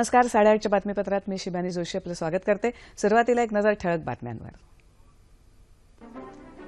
नमस्कार साडेआठच्या बातमीपत्रात मी शिबानी जोशी आपलं स्वागत करते. सुरुवातीला एक नजर ठळक बातम्यांवर.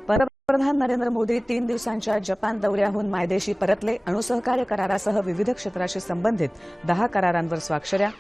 पंतप्रधान नरेंद्र मोदी तीन दिवसांच्या जपान दौऱ्याहून मायदेशी परतले. अणुसहकार्य करारासह विविध क्षेत्राशी संबंधित दहा करारांवर स्वाक्षऱ्या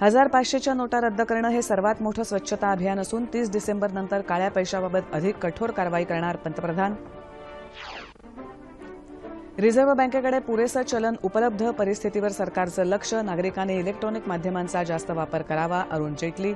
हजार पाचशेच्या नोटा रद्द करणं हे सर्वात मोठं स्वच्छता अभियान असून तीस डिसेंबरनंतर काळ्या पैशाबाबत अधिक कठोर कारवाई करणार पंतप्रधान. रिझर्व्ह बँकेकडे पुरेसं चलन उपलब्ध परिस्थितीवर सरकारचं लक्ष नागरिकांनी इलेक्ट्रॉनिक माध्यमांचा जास्त वापर करावा अरुण जेटली.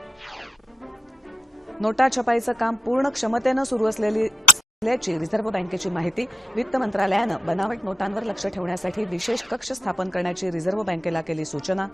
नोटा छपाईचं काम पूर्ण क्षमतेनं सुरू असलेली असल्याची रिझर्व्ह बँकेची माहिती वित्त मंत्रालयानं बनावट नोटांवर लक्ष ठेवण्यासाठी विशेष कक्ष स्थापन करण्याची रिझर्व्ह बँकेला केली सूचना.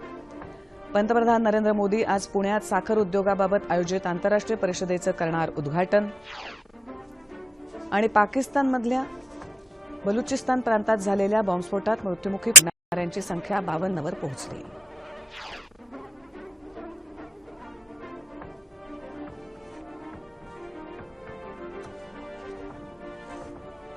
पंतप्रधान नरेंद्र मोदी आज पुण्यात साखर उद्योगाबाबत आयोजित आंतरराष्ट्रीय परिषदेचं करणार उद्घाटन. आणि पाकिस्तानमधल्या बलुचिस्तान प्रांतात झालेल्या बॉम्बस्फोटात मृत्युमुखी पडणाऱ्यांची संख्या बावन्नवर पोहोचली.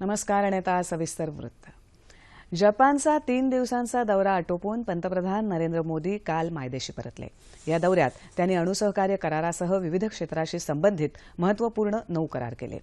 नमस्कार आणि आता सविस्तर वृत्त. जपानचा तीन दिवसांचा दौरा आटोपून पंतप्रधान नरेंद्र मोदी काल मायदेशी परतले. या दौऱ्यात त्यांनी अणुसहकार्य करारासह विविध क्षेत्राशी संबंधित महत्त्वपूर्ण नऊ करार केले.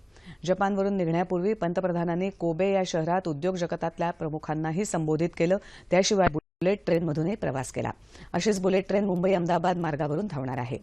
जपानवरून निघण्यापूर्वी पंतप्रधानांनी कोबे या शहरात उद्योग जगतातल्या प्रमुखांनाही संबोधित केलं. त्याशिवाय बुलेट ट्रेनमधूनही प्रवास केला. अशीच बुलेट ट्रेन मुंबई अहमदाबाद मार्गावरून धावणार आहे.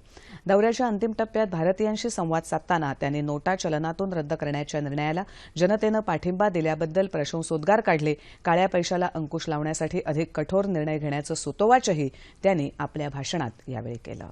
दौऱ्याच्या अंतिम टप्प्यात भारतीयांशी संवाद साधताना त्यांनी नोटा चलनातून रद्द करण्याच्या निर्णयाला जनतेनं पाठिंबा दिल्याबद्दल प्रशंसोद्गार काढले. काळ्या पैशाला अंकुश लावण्यासाठी अधिक कठोर निर्णय घेण्याचं सुतोवाचही त्यांनी आपल्या भाषणात यावेळी केलं.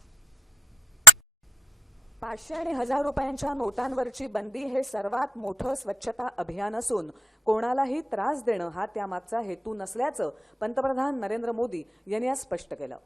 पाचशे आणि हजार रुपयांच्या नोटांवरची बंदी हे सर्वात मोठं स्वच्छता अभियान असून कोणालाही त्रास देणं हा त्यामागचा हेतू नसल्याचं पंतप्रधान नरेंद्र मोदी यांनी आज स्पष्ट केलं.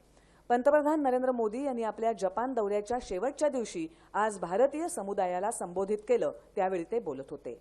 पंतप्रधान नरेंद्र मोदी यांनी आपल्या जपान दौऱ्याच्या शेवटच्या दिवशी आज भारतीय समुदायाला संबोधित केलं त्यावेळी ते बोलत होते.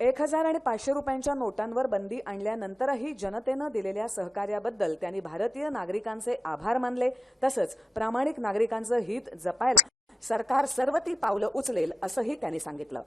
एक हजार आणि पाचशे रुपयांच्या नोटांवर बंदी आणल्यानंतरही जनतेनं दिलेल्या सहकार्याबद्दल त्यांनी भारतीय नागरिकांचे आभार मानले तसंच प्रामाणिक नागरिकांचं हित जपायला सरकार सर्व ती पावलं उचलेल असंही त्यांनी सांगितलं.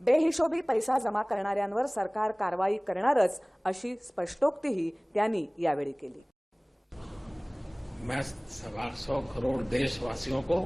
बेहिशोबी पैसा जमा करणाऱ्यांवर सरकार कारवाई करणारच अशी स्पष्टोक्तीही त्यांनी यावेळी केली. मैं सवा सौ करोड़ देशवासियों को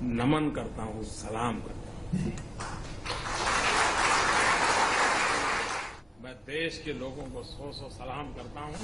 नमन करता हूं सलाम करता हूं। मैं देश के लोगों को सौ सौ सलाम करता हूं।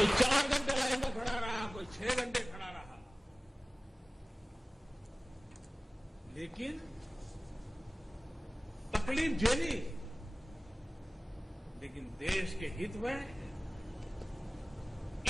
कोई चार घंटे लाइन में खड़ा रहा कोई छह घंटे खड़ा रहा। लेकिन तकलीफ़ झेली लेकिन देश के हित में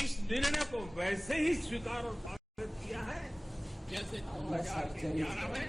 इस निर्णय को वैसे ही स्वीकार और पारित किया है जैसे दो हज़ार ग्यारह में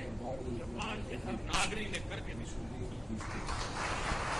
जापान के हर नागरिक ने करके भी दिखाया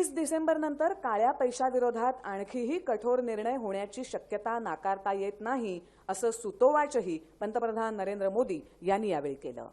तीस डिसेंबरनंतर काळ्या पैशाविरोधात आणखीही कठोर निर्णय होण्याची शक्यता नाकारता येत नाही, असं सुतोवाचही पंतप्रधान नरेंद्र मोदी यांनी यावेळी केलं.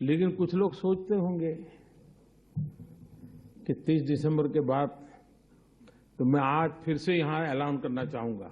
लेकिन कुछ लोग सोचते होंगे कि 30 दिसंबर के बाद तो मैं आज फिर से यहाँ ऐलान करना चाहूँगा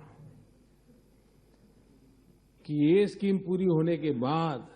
कि ये स्कीम पूरी होने के बाद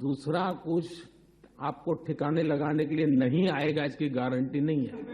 दूसरा कुछ आपको ठिकाने लगाने के लिए नहीं आएगा, इसकी गारंटी नहीं है।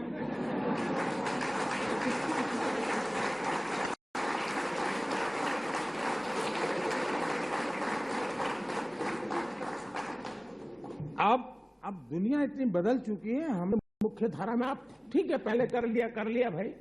अब अब दुनिया इतनी बदल चुकी है हम मुख्य धारा में आप ठीक है, पहले कर लिया कर लिया भाई।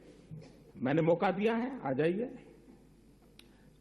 मैंने मौका दिया है, आ जाइए।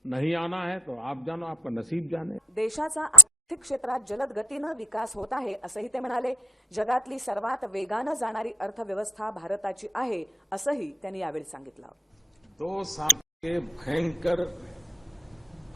नहीं आना है तो आप जानो, आपका नसीब जाने। देशाचा आर्थिक क्षेत्रात जलद गतीनं विकास होत आहे असंही ते म्हणाले. जगातली सर्वात वेगानं जाणारी अर्थव्यवस्था भारताची आहे असंही त्यांनी यावेळी सांगितलं. दो साल के भयंकर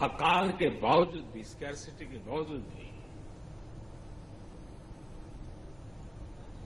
अकाल के बावजूद भी स्कैरसिटी के बावजूद भी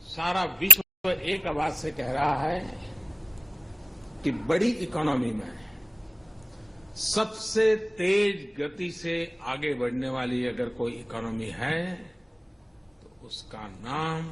सारा विश्व एक आवाज से कह रहा है कि बड़ी इकोनॉमी में सबसे तेज गति से आगे बढ़ने वाली अगर कोई इकोनॉमी है तो उसका नाम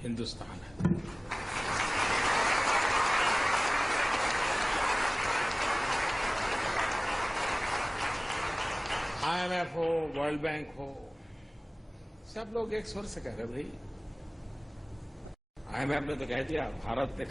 हिंदुस्तान है। आईएमएफ हो वर्ल्ड बैंक हो, सब लोग एक स्वर से कह रहे भाई आईएमएफ ने तो कह दिया, भारत एक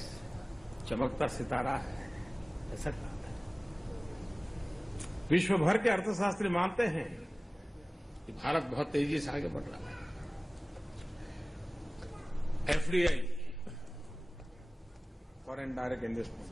चमकता सितारा है। ऐसा कहा। विश्व भर के अर्थशास्त्री मानते हैं कि भारत बहुत तेज़ी से आगे बढ़ रहा है। एफडीआई फॉरेन डायरेक्ट इन्वेस्टमेंट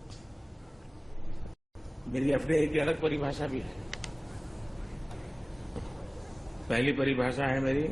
मेरी एफडीआई की अलग परिभाषा भी है। पहली परिभाषा है मेरी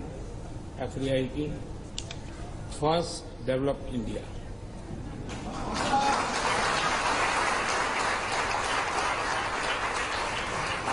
एफडीआई की फ़र्स्ट डेवलप इंडिया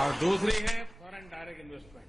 और दूसरी है फॉरेन डायरेक्ट इन्वेस्टमेंट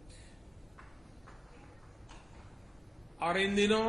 और इन दिनों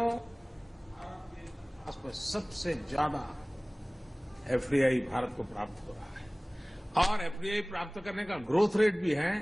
उसमें सबसे ज़्यादा एफडीआई भारत को प्राप्त हो रहा है। और एफडीआई प्राप्त करने का ग्रोथ रेट भी है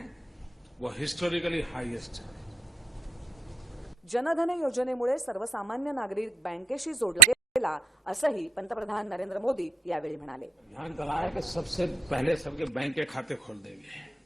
वो हिस्टोरिकली हाईएस्ट है। जनधन योजनेमुळे सर्वसामान्य नागरिक बँकेशी जोडला गेला असंही पंतप्रधान नरेंद्र मोदी यावेळी म्हणाले. ध्यान कराया कि सबसे पहले सबके बैंक के खाते खोल देंगे।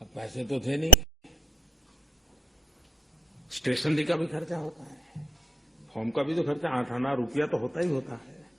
अब पैसे तो थे नहीं। स्टेशनरी का भी खर्चा होता है। फॉर्म का भी तो खर्चा, आठ आना रुपया तो होता ही होता है।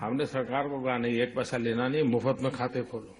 हमने सरकार को कहा, नहीं, एक पैसा लेना नहीं, मुफ़्त में खाते खोलो।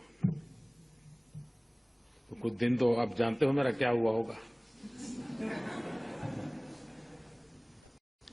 तो कुछ दिन तो आप जानते हो मेरा क्या हुआ होगा।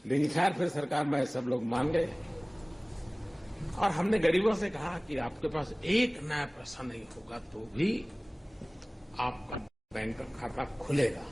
लेकिन खैर, फिर सरकार में सब लोग मान गए। और हमने गरीबों से कहा कि आपके पास एक नया पैसा नहीं होगा तो भी आपका बैंक का खाता खुलेगा।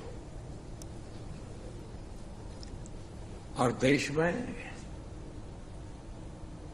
और देश में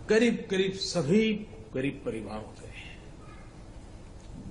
करीब करीब सभी गरीब परिवारों के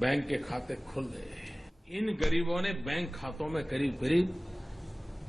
बैंक के खाते खुल गए इन गरीबों ने बैंक खातों में करीब करीब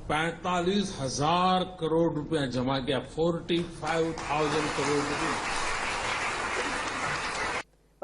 पैंतालीस हज़ार करोड़ रुपया जमा किया। फोर्टी फाइव थाउज़ेंड करोड़ रुपये।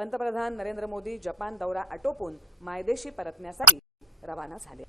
पंतप्रधान नरेंद्र मोदी जपान दौरा आटोपून मायदेशी परतण्यासाठी रवाना झाले.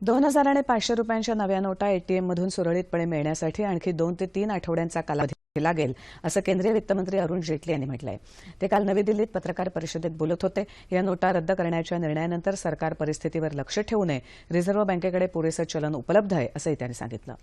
दोन हजार आणि पाचशे रुपयांच्या नव्या नोटा एटीएम मधून सुरळीतपणे मिळण्यासाठी आणखी दोन ते तीन आठवड्यांचा कालावधी लागेल असं केंद्रीय वित्तमंत्री अरुण जेटली यांनी म्हटलंय. ते काल नवी दिल्लीत पत्रकार परिषदेत बोलत होते. या नोटा रद्द करण्याच्या निर्णयानंतर सरकार परिस्थितीवर लक्ष ठेवू नये. रिझर्व्ह बँकेकडे पुरेसं चलन उपलब्ध आहे असंही त्यांनी सांगितलं.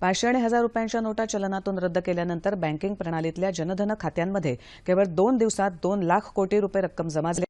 पाचशे आणि हजार रुपयांच्या नोटा चलनातून रद्द केल्यानंतर बँकिंग प्रणालीतल्या जनधन खात्यांमध्ये केवळ दोन दिवसात दोन लाख कोटी रुपये रक्कम जमा झाली.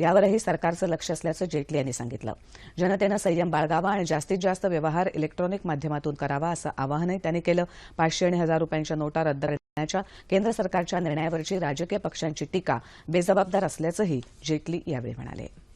यावरही सरकारचं लक्ष असल्याचं जेटली यांनी सांगितलं. जनतेनं संयम बाळगावा आणि जास्तीत जास्त व्यवहार इलेक्ट्रॉनिक माध्यमातून करावा असं आवाहनही त्यांनी केलं. पाचशे आणि हजार रुपयांच्या नोटा रद्द करण्याच्या केंद्र सरकारच्या निर्णयावरची राजकीय पक्षांची टीका बेजबाबदार असल्याचंही जेटली यावेळी म्हणाले.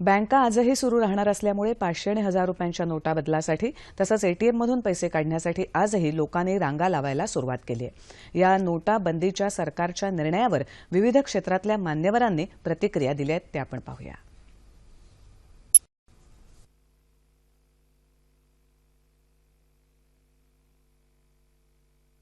बँका आजही सुरू राहणार असल्यामुळे पाचशे आणि हजार रुपयांच्या नोटा बदलासाठी तसंच एटीएममधून पैसे काढण्यासाठी आजही लोकांनी रांगा लावायला सुरुवात केली आहे. या नोटा बंदीच्या सरकारच्या निर्णयावर विविध क्षेत्रातल्या मान्यवरांनी प्रतिक्रिया दिल्या आहेत. त्या आपण पाहूया.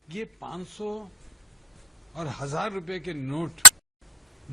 ये 500 और हजार रुपए के नोट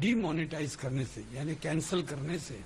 डीमोनेटाइज करने से यानी कैंसिल करने से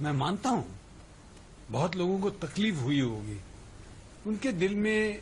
मैं मानता हूँ, बहुत लोगों को तकलीफ़ हुई होगी। उनके दिल में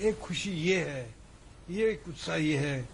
एक खुशी ये है, ये एक उत्साह ये है,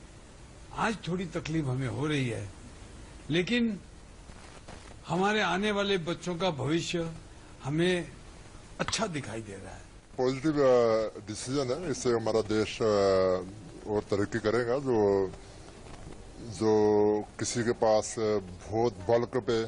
आज थोड़ी तकलीफ़ हमें हो रही है। लेकिन हमारे आने वाले बच्चों का भविष्य हमें अच्छा दिखाई दे रहा है। पॉजिटिव डिसीज़न है, इससे हमारा देश और तरक्की करेगा। जो जो किसी के पास बहुत बल्क पे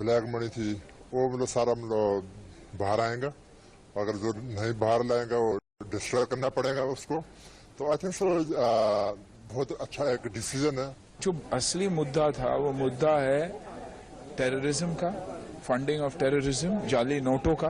ब्लैक मनी थी, वो मतलब सारा मतलब बाहर आएगा। अगर जो नहीं बाहर लाएगा, वो डिस्ट्रॉय करना पड़ेगा उसको। तो आई थिंक सो बहुत अच्छा एक डिसीज़न है। जो असली मुद्दा था, वो मुद्दा है टेररिज्म का फंडिंग ऑफ़ टेररिज्म जाली नोटों का।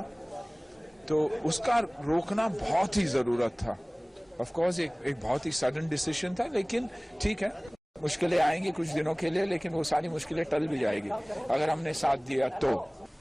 तो उसका रोकना बहुत ही ज़रूरत था। ऑफ़ कोर्स एक एक बहुत ही सडन डिसीज़न था, लेकिन ठीक है। मुश्किलें आएँगी कुछ दिनों के लिए, लेकिन वो सारी मुश्किलें टल भी जाएगी। अगर हमने साथ दिया तो।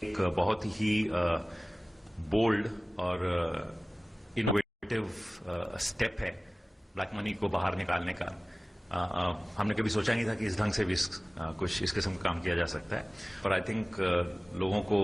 एक बहुत ही बोल्ड और इनोवेटिव स्टेप है ब्लैक मनी को बाहर निकालने का। हमने कभी सोचा नहीं था कि इस ढंग से भी कुछ इस किस्म का काम किया जा सकता है। पर आई थिंक लोगों को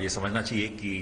ये समझना चाहिए कि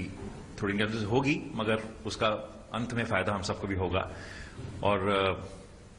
थोड़ी इंडिया होगी, मगर उसका अंत में फ़ायदा हम सबको भी होगा। और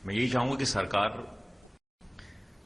मैं यही चाहूँगा कि सरकार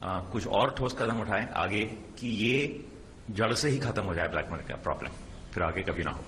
आ, कुछ और ठोस कदम उठाएं आगे कि ये जड़ से ही खत्म हो जाए ब्लैक मनी का प्रॉब्लम फिर आगे कभी ना हो।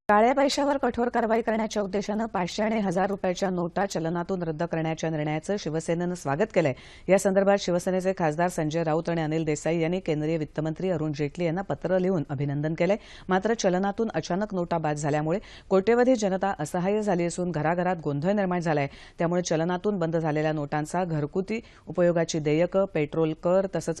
काळ्या पैशावर कठोर कारवाई करण्याच्या उद्देशानं पाचशे आणि हजार रुपयाच्या नोटा चलनातून रद्द करण्याच्या निर्णयाचं शिवसेनेनं स्वागत केलंय. या संदर्भात शिवसेनेचे खासदार संजय राऊत आणि अनिल देसाई यांनी केंद्रीय वित्तमंत्री अरुण जेटली यांना पत्र लिहून अभिनंदन केलंय. मात्र चलनातून अचानक नोटा बाद झाल्यामुळे कोट्यवधी जनता असहाय्य झाली असून घराघरात गोंधळ निर्माण झालाय. त्यामुळे चलनातून बंद झालेल्या नोटांचा घरगुती उपयोगाची देयकं पेट्रोल कर तसंच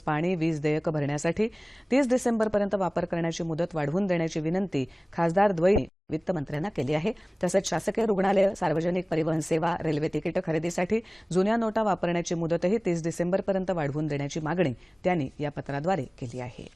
पाणी वीज देयकं भरण्यासाठी तीस डिसेंबरपर्यंत वापर करण्याची मुदत वाढवून देण्याची विनंती खासदार द्वैनी वित्तमंत्र्यांना केली आहे. तसंच शासकीय रुग्णालय सार्वजनिक परिवहन सेवा रेल्वे तिकीट खरेदीसाठी जुन्या नोटा वापरण्याची मुदतही तीस डिसेंबरपर्यंत वाढवून देण्याची मागणी त्यांनी या पत्राद्वारे केली आहे.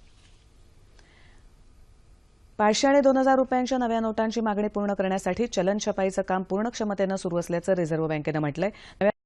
पाचशे आणि दोन हजार रुपयांच्या नव्या नोटांची मागणी पूर्ण करण्यासाठी चलन छपाईचं काम पूर्ण क्षमतेनं सुरू असल्याचं रिझर्व्ह बँकेनं म्हटलंय.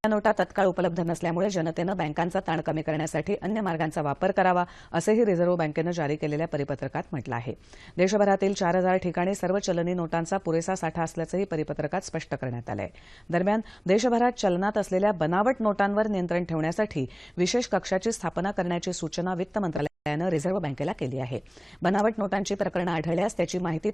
या नोटा तत्काळ उपलब्ध नसल्यामुळे जनतेनं बँकांचा ताण कमी करण्यासाठी अन्य मार्गांचा वापर करावा असंही रिझर्व्ह बँकेनं जारी केलेल्या परिपत्रकात म्हटलं आहे. देशभरातील चार हजार ठिकाणी सर्व चलनी नोटांचा पुरेसा साठा असल्याचंही परिपत्रकात स्पष्ट करण्यात आलं आहे दरम्यान देशभरात चलनात असलेल्या बनावट नोटांवर नियंत्रण ठेवण्यासाठी विशेष कक्षाची स्थापना करण्याची सूचना वित्त मंत्रालयानं रिझर्व्ह बँकेला केली आहे. बनावट नोटांची प्रकरणं आढळल्यास त्याची माहिती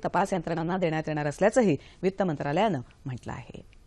तपास यंत्रणांना देण्यात येणार असल्याचंही वित्त मंत्रालयानं म्हटलं आहे.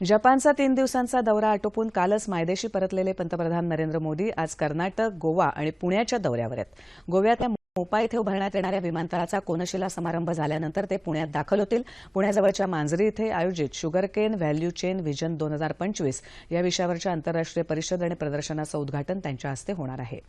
जपानचा तीन दिवसांचा दौरा आटोपून कालच मायदेशी परतलेले पंतप्रधान नरेंद्र मोदी आज कर्नाटक गोवा आणि पुण्याच्या दौऱ्यावर आहेत. गोव्यातल्या मोपा इथे उभारण्यात येणाऱ्या विमानतळाचा कोनशिला समारंभ झाल्यानंतर ते पुण्यात दाखल होतील. पुण्याजवळच्या मांजरी इथे आयोजित शुगरकेन व्हॅल्यू चेन व्हिजन दोन हजार पंचवीस या विषयावरच्या आंतरराष्ट्रीय परिषद आणि प्रदर्शनाचं उद्घाटन त्यांच्या हस्ते होणार आहे.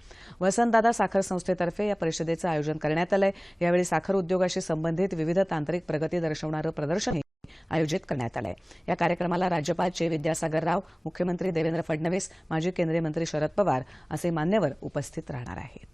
वसंतदादा साखर संस्थेतर्फे या परिषदेचं आयोजन करण्यात आलंय. यावेळी साखर उद्योगाशी संबंधित विविध तांत्रिक प्रगती दर्शवणारं प्रदर्शनही आयोजित करण्यात आलंय. या कार्यक्रमाला राज्यपाल चे विद्यासागर राव मुख्यमंत्री देवेंद्र फडणवीस माजी केंद्रीय मंत्री शरद पवार असे मान्यवर उपस्थित राहणार आहेत.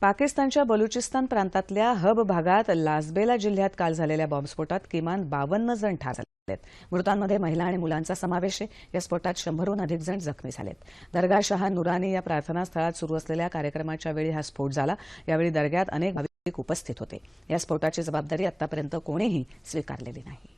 पाकिस्तानच्या बलुचिस्तान प्रांतातल्या हब भागात लासबेला जिल्ह्यात काल झालेल्या बॉम्बस्फोटात किमान बावन्न जण ठार झालेत. मृतांमध्ये महिला आणि मुलांचा समावेश आहे. या स्फोटात शंभरहून अधिक जण जखमी झालेत. दर्गा शहा नुरानी या प्रार्थनास्थळात सुरू असलेल्या कार्यक्रमाच्या वेळी हा स्फोट झाला. यावेळी दर्ग्यात अनेक उपस्थित होते. या स्फोटाची जबाबदारी आतापर्यंत कोणीही स्वीकारलेली नाही.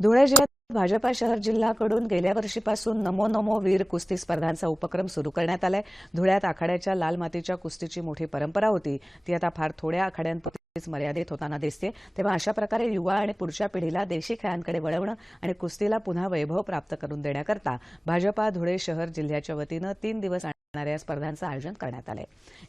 धुळे जिल्ह्यात भाजपा शहर जिल्ह्याकडून गेल्या वर्षीपासून नमो नमो वीर कुस्ती स्पर्धांचा उपक्रम सुरू करण्यात आलाय. धुळ्यात आखाड्याच्या लाल मातीच्या कुस्तीची मोठी परंपरा होती. ती आता फार थोड्या आखाड्यांपुरतीच मर्यादित होताना दिसते. तेव्हा अशा प्रकारे युवा आणि पुढच्या पिढीला देशी खेळांकडे वळवणं आणि कुस्तीला पुन्हा वैभव प्राप्त करून देण्याकरता भाजपा धुळे शहर जिल्ह्याच्या वतीनं तीन दिवस आणणाऱ्या या स्पर्धांचं आयोजन करण्यात आलंय.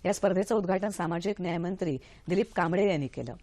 या स्पर्धेचं उद्घाटन सामाजिक न्यायमंत्री दिलीप कांबळे यांनी केलं.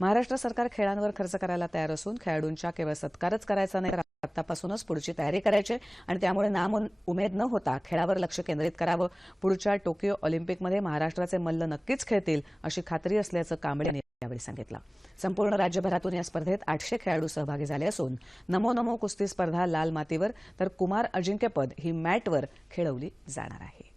महाराष्ट्र सरकार खेळांवर खर्च करायला तयार असून खेळाडूंच्या केवळ सत्कारच करायचा नाही आतापासूनच पुढची तयारी करायची आणि त्यामुळे नाम उमेद न होता खेळावर लक्ष केंद्रित करावं. पुढच्या टोकियो ऑलिम्पिकमध्ये महाराष्ट्राचे मल्ल नक्कीच खेळतील अशी खात्री असल्याचं कांबळे यांनी यावेळी सांगितलं. संपूर्ण राज्यभरातून या स्पर्धेत आठशे खेळाडू सहभागी झाले असून नमो नमो कुस्ती स्पर्धा लाल मातीवर तर कुमार अजिंक्यपद ही मॅटवर खेळवली जाणार आहे.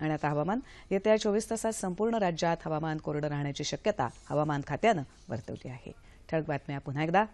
आणि आता हवामान येत्या चोवीस तासात संपूर्ण राज्यात हवामान कोरडं राहण्याची शक्यता हवामान खात्यानं वर्तवली आहे. ठळक बातम्या पुन्हा एकदा.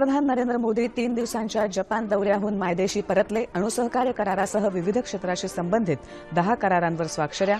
पंतप्रधान नरेंद्र मोदी तीन दिवसांच्या जपान दौऱ्याहून मायदेशी परतले. अणुसहकार्य करारासह विविध क्षेत्राशी संबंधित दहा करारांवर स्वाक्षऱ्या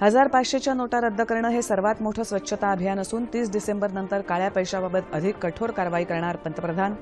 हजार पाचशेच्या नोटा रद्द करणं हे सर्वात मोठं स्वच्छता अभियान असून तीस डिसेंबर नंतर काळ्या पैशाबाबत अधिक कठोर कारवाई करणार पंतप्रधान.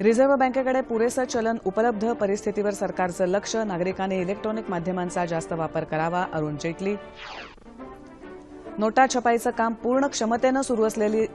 रिझर्व्ह बँकेकडे पुरेसं चलन उपलब्ध परिस्थितीवर सरकारचं लक्ष नागरिकांनी इलेक्ट्रॉनिक माध्यमांचा जास्त वापर करावा अरुण जेटली. नोटा छपाईचं काम पूर्ण क्षमतेनं सुरू असलेली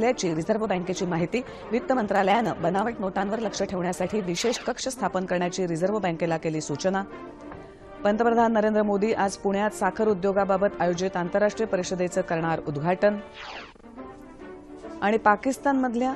असल्याची रिझर्व्ह बँकेची माहिती वित्त मंत्रालयानं बनावट नोटांवर लक्ष ठेवण्यासाठी विशेष कक्ष स्थापन करण्याची रिझर्व्ह बँकेला केली सूचना. पंतप्रधान नरेंद्र मोदी आज पुण्यात साखर उद्योगाबाबत आयोजित आंतरराष्ट्रीय परिषदेचं करणार उद्घाटन. आणि पाकिस्तानमधल्या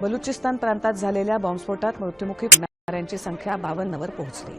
बलुचिस्तान प्रांतात झालेल्या बॉम्बस्फोटात मृत्युमुखी पडणाऱ्यांची संख्या बावन्नवर पोहोचली.